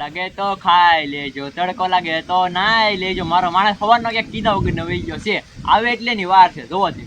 લાગે તો ખાઈ લેજો તડકો લાગે તો નાઈ લેજો. મારો માણસ સવારનો ક્યાંક કીધા વગર વહી ગયો છે. આવે એટલે ની વાર છે જોવો તમે.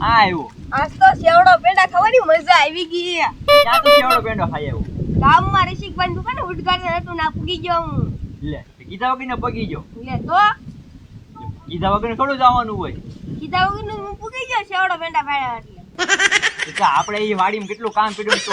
આ આવ્યો. આજ તો સેવડો પેંડા ખાવાની મજા આવી ગઈ ત્યાં તો કેવડો પેંડો ખાઈ આવ્યો? ગામમાં રસિકભાઈ દુકાન ઉદ્ઘાટન હતું ના પૂગી ગયો હું. લે કીધા વગર ને પગી ગયો. લે તો? કીધા વગર થોડું જવાનું હોય. કીધા વગર હું પૂગી ગયો સેવડો પેંડા ભાડ્યા એટલે. એટલે આપણે એ વાડીમાં કેટલું કામ કર્યું તો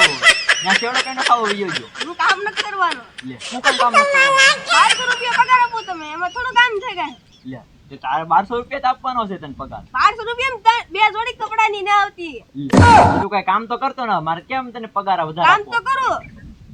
ખાવો વયો હું કામ નથી કરવાનું. લે હું કામ કામ બારસો રૂપિયા પગાર આપો તમે એમાં થોડું કામ થઈ જાય લે તો તારે બારસો રૂપિયા તો આપવાનો છે તને પગાર. બારસો રૂપિયા બે જોડી કપડા ની ના આવતી. તું કઈ કામ તો કરતો ને મારે કેમ તને પગાર વધારે કામ તો કરો.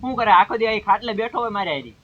શું કરે આખો દી અહીં ખાટલે બેઠો હોય મારે હારી.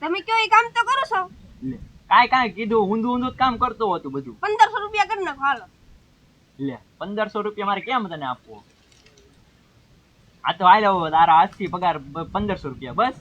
તમે કયો એ કામ તો કરો છો? લે કાંઈ કાંઈ કીધું ઊંધું ઊંધું કામ કરતો હતું બધું. પંદરસો રૂપિયા કરી નાખો હાલો. લે પંદરસો રૂપિયા મારે કેમ તને આપવો? આ તો આઈ હવે તારા આજથી પગાર પંદરસો રૂપિયા બસ.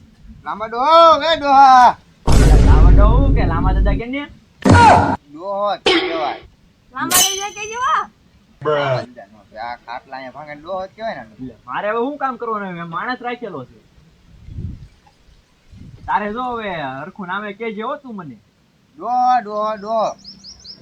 લાંબા ડો એ ડોહા. લાંબા ડો કે લાંબા દાદા કે ને ડોહો કહેવાય. લાંબા લઈ કે જેવા? મારે હવે શું કામ કરવાનું મેં માણસ રાખેલો છે. તારે જો હવે હરખું નામે કેજે હો તું મને. ડો ડો ડો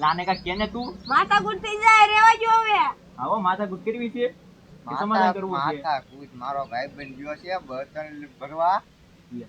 લાને કા કેને તું? માથા ગુટ થઈ જાય રેવા જો હવે. આવો માથા કૂટ કરવી છે. કે સમાધાન માથા કરવું છે? માથા કૂટ મારો ભાઈબંધ ગયો છે બર્તન ભરવા.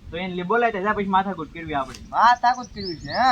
તો એને લે બોલાય તો પછી માથા કરવી આપણે. માથા કૂટ કર્યું છે હે?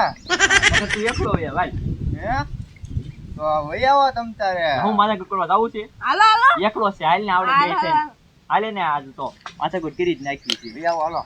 તું એકલો હોય ભાઈ. હે? તો વહી આવો તમ તારે. હું માથા કૂટ કરવા જાવું છે? હાલો હાલો. એકલો છે હાલ ને આવડે બે છે. હાલે. ને આજ તો. માથા કૂટ કરી જ નાખી છે. વહી આવો હાલો.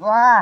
ડોહા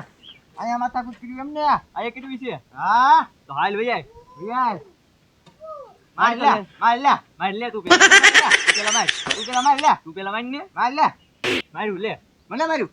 અહીંયા માથા કૂટ કર્યું એમ ને આ કેટલી છે? હા? તો હાલ વહી આય. યાર માર લે માર લે. માર લે તું પેલા. તું પેલા માર. તું પેલા માર લે. તું પેલા માર ને? માર લે. માર્યું લે. મને માર્યું.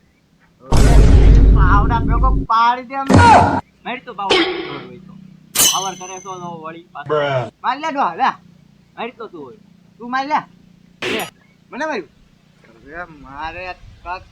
પાવડા ભેગો પાડી દે અમને. માર તો બાવ પાવર કરે તો નો વળી માર લે ડોહા લે. માર તો તું હોય. તું માર લે. લે. મને માર્યું. મારે કાક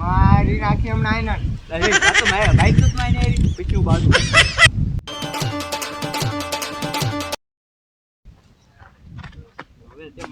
મારી નાખી હમણાં આઈને લે હે તો મારે બાઈક તો આવી પછી બાજુ.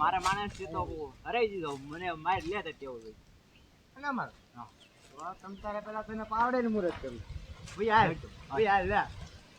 મારા માણસ છે તો હરાઈ દીધો. મને માર લે તો તેવો જોઈએ અને માર હા. તમ તારે પેલા તને પાવડે ને મુરત કરું. ભાઈ આ ભાઈ આ લે.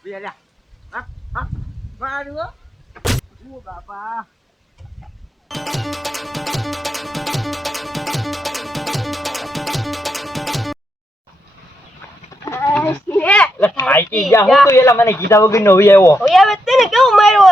ભાઈ લે. હા હા. મારું હો. ઓ બાપા. થાકી ગયા હું તો એલા મને કીધા વગર નો આવ્યો હવે તેને કેવું માર્યો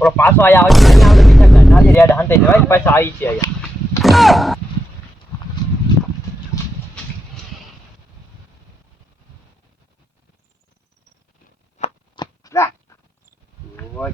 ઓલો પાછો આયા નાલી રેડ હંતે જવાય પાછો આવી છે અહીંયા.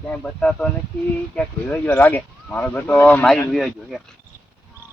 ક્યાંય બતાતો નથી ક્યાંક વયો લાગે. મારો બેટો મારી વયો છે.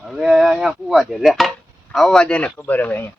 હવે અહીંયા કુવા દે લે. આવવા દે ને ખબર હવે અહીંયા.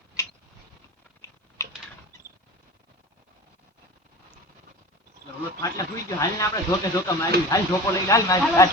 ફાટલે સુઈ ગયો. હાલ ને આપણે ધોકે ધોકા મારી હાલ ધોકો લઈ હાલ મારી હાલ.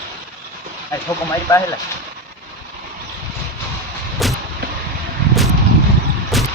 હાલ ધોકો મારી પાસે લાય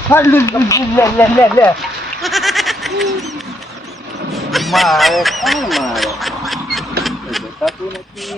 લે લે લે લે મારે કોણ મારે બતાતું નથી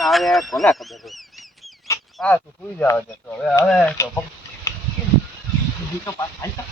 હવે કોને ખબર હોય હા તું સુઈ જાવ છે તો હવે હવે તો પગ- બીજી તો પાછ હાલ તો.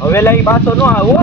હવે લઈ પાછો નો આવો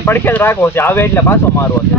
પડખે જ રાખવો છે આવે એટલે પાછો મારવો છે.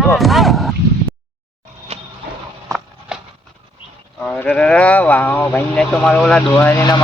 અરે વાહ ભાઈ ને તો મારો ઓલા ડોહાની ના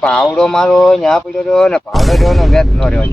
પાવડો મારો, ન્યા પડ્યો રહ્યો ને, પાવડો રહ્યો ને વેત નો રહ્યો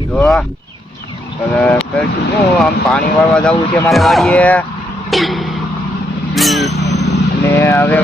શું, આમ પાણી વાળવા જવું છે મારે વાડીએ. અને હવે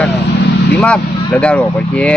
દિમાગ લગાડવો પડશે.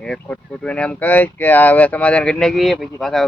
એ ખોટ ખોટું એને એમ કહીશ કે હવે સમાધાન કરી નાખી પછી પાછા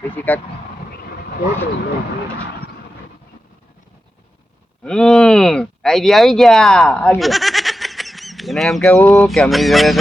પછી કાંઈક હમ આઈડિયા આવી ગયા આવી એને એમ કેવું કે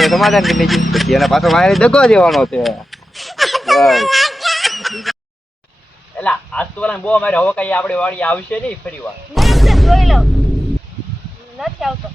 સમાધાન કરી નાખ્યું પછી એના પાછો મારે દગો દેવાનો છે. એલા આજ તો પેલા બહુ મારે હવે કઈ આપણે વાડી આવશે નહીં ફરી વાર. જોઈ લો નથી આવતો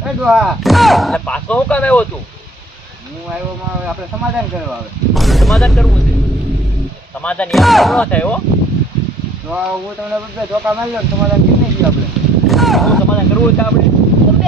એ એટલે પાછો હું કામ આવ્યો તું હું આવ્યો માં આપણે સમાધાન કરવા આવે સમાધાન કરવું છે? સમાધાન યાદ ન થાય હો તમને બધે ધોકા મારી લો સમાધાન કેમ નહીં આપણે? સમાધાન કરવું છે આપણે.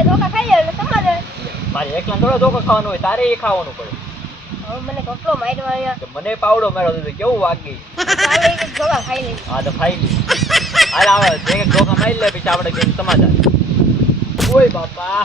ધોકા ખાઈ લો એટલે સમાધાન. મારે એકલા થોડો ધોકા ખાવાનો હોય તારે એ ખાવાનું પડે. મને કેટલો માર્યો અહીંયા. મને પાવડો માર્યો તો કેવું વાગી? હા તો ખાઈ લી. હાલ આવે જે એક ધોકા મારી લે પછી આપણે બેન સમાધાન. ઓય બાપા.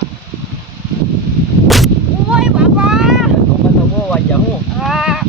ઓય બાપા. ધોકા તો બહુ વાગ્યા હું? હા.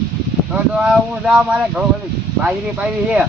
તો હું જા મારે ઘણો બધી બાજરી પાવી છે.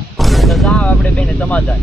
તો જાવ આપણે બેને સમાધાન.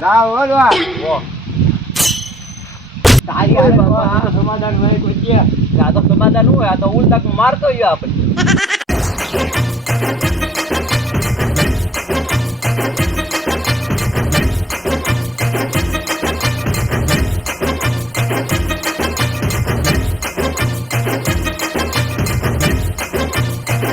જા હો. આ સમાધાન હોય કોઈ કે. આ તો સમાધાન હોય આ તો ઉલટા મારતો ગયો આપણે.